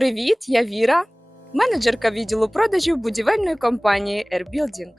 Привіт, я Віра, менеджерка відділу продажів будівельної компанії AirBuilding.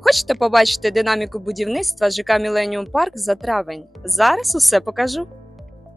Хочете побачити динаміку будівництва ЖК Міленіум Парк за травень? Зараз усе покажу.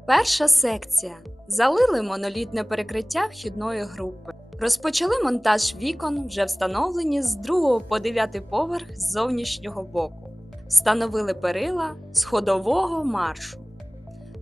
Перша секція. Залили монолітне перекриття вхідної групи. Розпочали монтаж вікон, вже встановлені з 2 по 9 поверх з зовнішнього боку. Встановили перила з ходового маршу.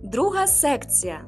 Друга секція.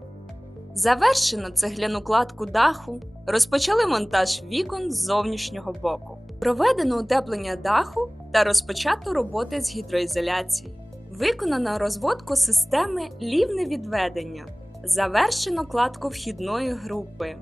Завершено цегляну кладку даху, розпочали монтаж вікон з зовнішнього боку. Проведено утеплення даху та розпочато роботи з гідроізоляції. Виконано розводку системи лівне відведення. Завершено кладку вхідної групи.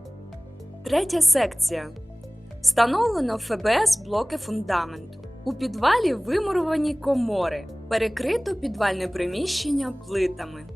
Третя секція. Встановлено ФБС блоки фундаменту. У підвалі вимуровані комори. Перекрито підвальне приміщення плитами.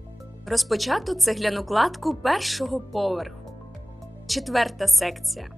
Розпочато цегляну кладку першого поверху. Четверта секція.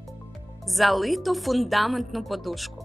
Залито фундаментну подушку.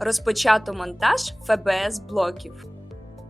Розпочато монтаж ФБС блоків.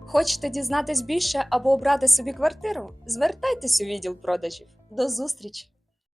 Хочете дізнатись більше або обрати собі квартиру? Звертайтесь у відділ продажів. До зустрічі!